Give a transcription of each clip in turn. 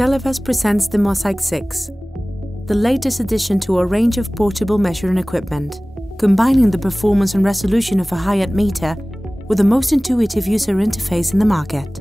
Televes presents the MOSAIQ6, the latest addition to a range of portable measuring equipment, combining the performance and resolution of a high-end meter with the most intuitive user interface in the market.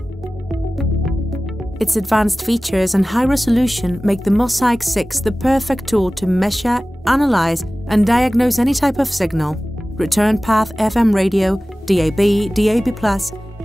Its advanced features and high resolution make the MOSAIQ6 the perfect tool to measure, analyze and diagnose any type of signal, return path FM radio, DAB, DAB+,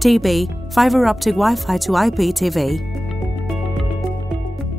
TV, fiber optic Wi-Fi to IPTV.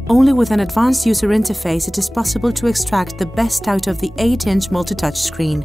Only with an advanced user interface it is possible to extract the best out of the 8-inch multi-touch screen.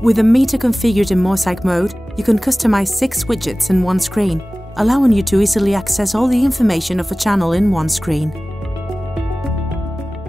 With a meter configured in Mosaic mode, you can customize six widgets in one screen, allowing you to easily access all the information of a channel in one screen.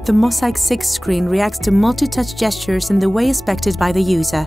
The MOSAIQ6 screen reacts to multi-touch gestures in the way expected by the user,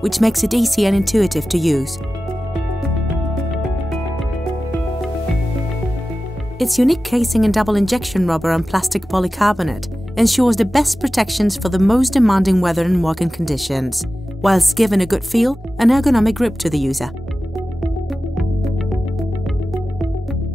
which makes it easy and intuitive to use. Its unique casing and double injection rubber and plastic polycarbonate ensures the best protections for the most demanding weather and working conditions, whilst giving a good feel and ergonomic grip to the user.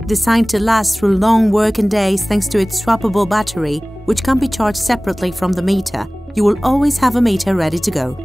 Designed to last through long working days thanks to its swappable battery, which can be charged separately from the meter, you will always have a meter ready to go.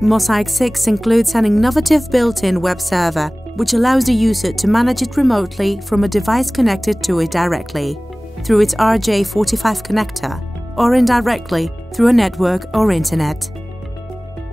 MOSAIQ6 includes an innovative built-in web server which allows the user to manage it remotely from a device connected to it directly, through its RJ45 connector, or indirectly through a network or internet.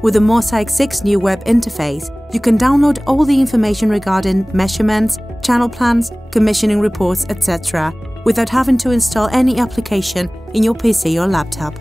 With the MOSAIQ6 new web interface, you can download all the information regarding measurements, channel plans, commissioning reports, etc. without having to install any application in your PC or laptop.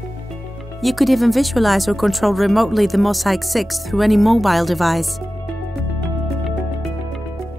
You could even visualize or control remotely the MOSAIQ6 through any mobile device.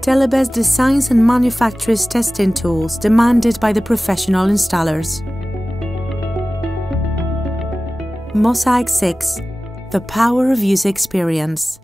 Televes designs and manufactures testing tools demanded by the professional installers. MOSAIQ6 The Power of User Experience